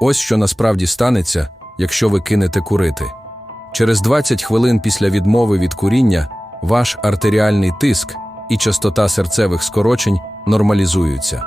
Ось що насправді станеться, якщо ви кинете курити. Через 20 хвилин після відмови від куріння ваш артеріальний тиск і частота серцевих скорочень нормалізуються.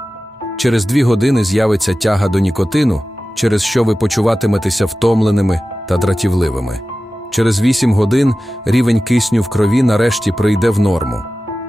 Через 2 години з'явиться тяга до нікотину, через що ви почуватиметеся втомленими та дратівливими. Через 8 годин рівень кисню в крові нарешті прийде в норму.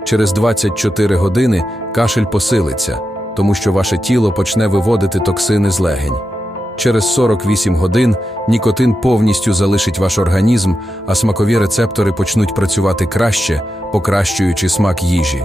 Через 24 години кашель посилиться, тому що ваше тіло почне виводити токсини з легень. Через 48 годин нікотин повністю залишить ваш організм, а смакові рецептори почнуть працювати краще, покращуючи смак їжі.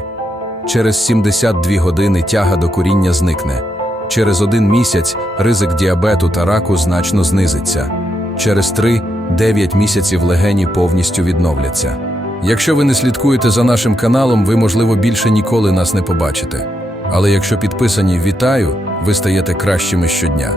Через 72 години тяга до куріння зникне. Через один місяць ризик діабету та раку значно знизиться. Через 3-9 місяців легені повністю відновляться. Якщо ви не слідкуєте за нашим каналом, ви, можливо, більше ніколи нас не побачите. Але якщо підписані, вітаю, ви стаєте кращими щодня.